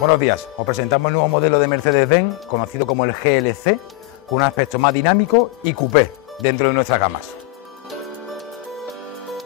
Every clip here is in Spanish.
Buenos días, os presentamos el nuevo modelo de Mercedes-Benz, conocido como el GLC, con un aspecto más dinámico y coupé dentro de nuestras gamas.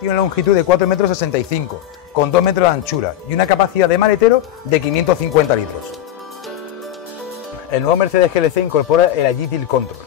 Tiene una longitud de 4,65 metros, con 2 metros de anchura y una capacidad de maletero de 550 litros. El nuevo Mercedes GLC incorpora el Agility Control,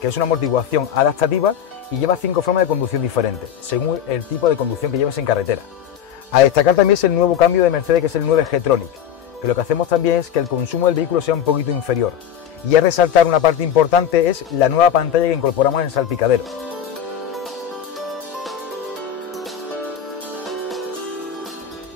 que es una amortiguación adaptativa y lleva cinco formas de conducción diferentes, según el tipo de conducción que lleves en carretera. A destacar también es el nuevo cambio de Mercedes, que es el 9 G-Tronic, que lo que hacemos también es que el consumo del vehículo sea un poquito inferior. Y a resaltar una parte importante es la nueva pantalla que incorporamos en el salpicadero.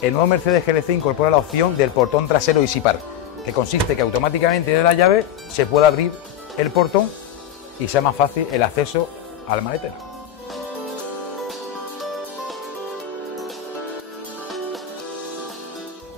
El nuevo Mercedes GLC incorpora la opción del portón trasero Easy Park, que consiste que automáticamente de la llave se pueda abrir el portón y sea más fácil el acceso al maletero.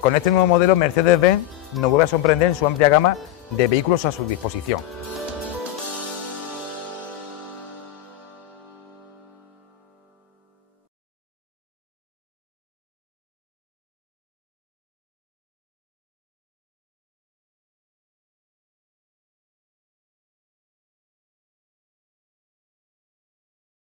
Con este nuevo modelo, Mercedes-Benz nos vuelve a sorprender en su amplia gama de vehículos a su disposición.